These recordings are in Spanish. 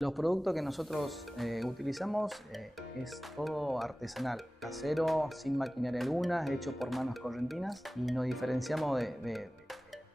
Los productos que nosotros eh, utilizamos eh, es todo artesanal, casero, sin maquinaria alguna, hecho por manos correntinas y nos diferenciamos de, de,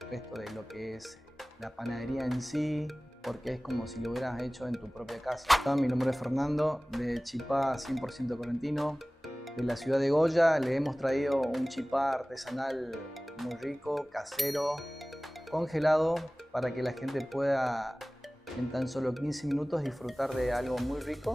resto de lo que es la panadería en sí, porque es como si lo hubieras hecho en tu propia casa. Mi nombre es Fernando, de Chipá 100% correntino, de la ciudad de Goya. Le hemos traído un chipá artesanal muy rico, casero, congelado, para que la gente pueda en tan solo 15 minutos disfrutar de algo muy rico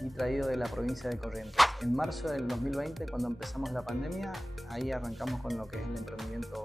y traído de la provincia de Corrientes. En marzo del 2020, cuando empezamos la pandemia, ahí arrancamos con lo que es el emprendimiento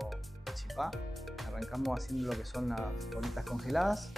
Chipá. Arrancamos haciendo lo que son las bolitas congeladas,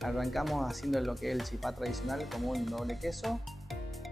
arrancamos haciendo lo que es el chipá tradicional como un doble queso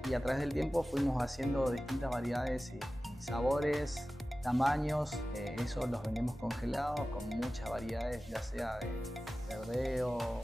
y a través del tiempo fuimos haciendo distintas variedades y, sabores, tamaños, eh, eso los vendemos congelados con muchas variedades, ya sea de verdeo,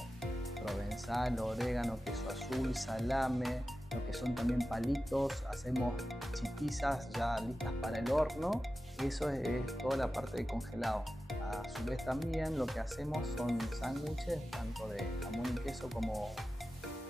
provenzal, orégano, queso azul, salame, lo que son también palitos, hacemos chipizas ya listas para el horno, eso es, toda la parte de congelado. A su vez también lo que hacemos son sándwiches, tanto de jamón y queso como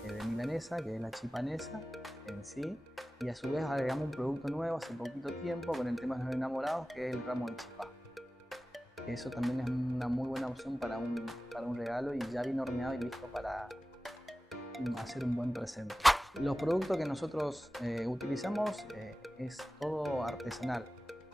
eh, de milanesa, que es la chipanesa en sí, y a su vez agregamos un producto nuevo hace poquito tiempo con el tema de los enamorados, que es el ramo de chipá. Eso también es una muy buena opción para un, para un regalo y ya viene horneado y listo para hacer un buen presente. Los productos que nosotros eh, utilizamos eh, es todo artesanal,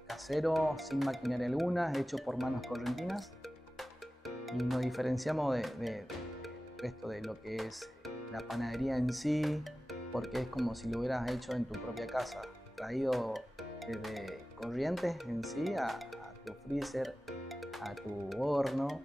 casero, sin maquinaria alguna, hecho por manos correntinas y nos diferenciamos de, de, resto de lo que es la panadería en sí, porque es como si lo hubieras hecho en tu propia casa, traído desde corrientes en sí a, a tu freezer, a tu horno.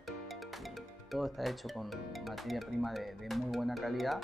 todo está hecho con materia prima de, muy buena calidad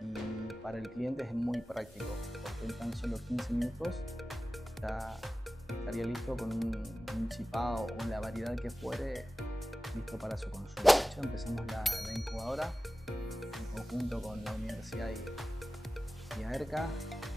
y para el cliente es muy práctico porque en tan solo 15 minutos estaría listo con un, chipado o la variedad que fuere listo para su consumo. De hecho, empezamos la, incubadora en conjunto con la universidad y, y AERCA.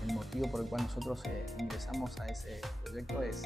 El motivo por el cual nosotros eh, ingresamos a ese proyecto es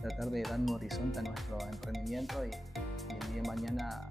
tratar de dar un horizonte a nuestro emprendimiento y, el día de mañana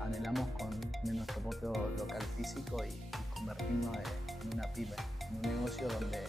anhelamos con nuestro propio local físico y, convertirnos en una pyme, en un negocio donde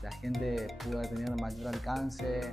la gente pueda tener mayor alcance,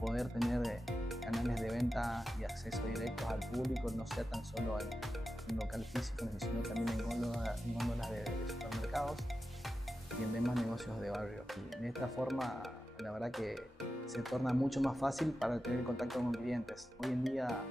poder tener eh, canales de venta y acceso directos al público, no sea tan solo en un local físico, sino también en góndolas, de, de, supermercados y en demás negocios de barrio. Y de esta forma, la verdad que se torna mucho más fácil para tener contacto con clientes. Hoy en día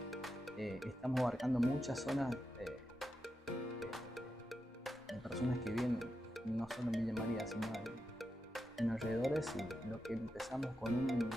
eh, estamos abarcando muchas zonas de personas que viven no solo en Villa María, sino en, alrededores y lo que empezamos con un,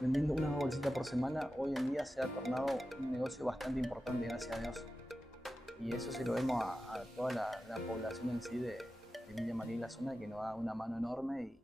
vendiendo una bolsita por semana, hoy en día se ha tornado un negocio bastante importante, gracias a Dios. Y eso se lo vemos a, toda la, población en sí de, de Villa María y la zona que nos da una mano enorme y,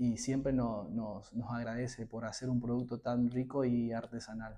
y siempre nos agradece por hacer un producto tan rico y artesanal.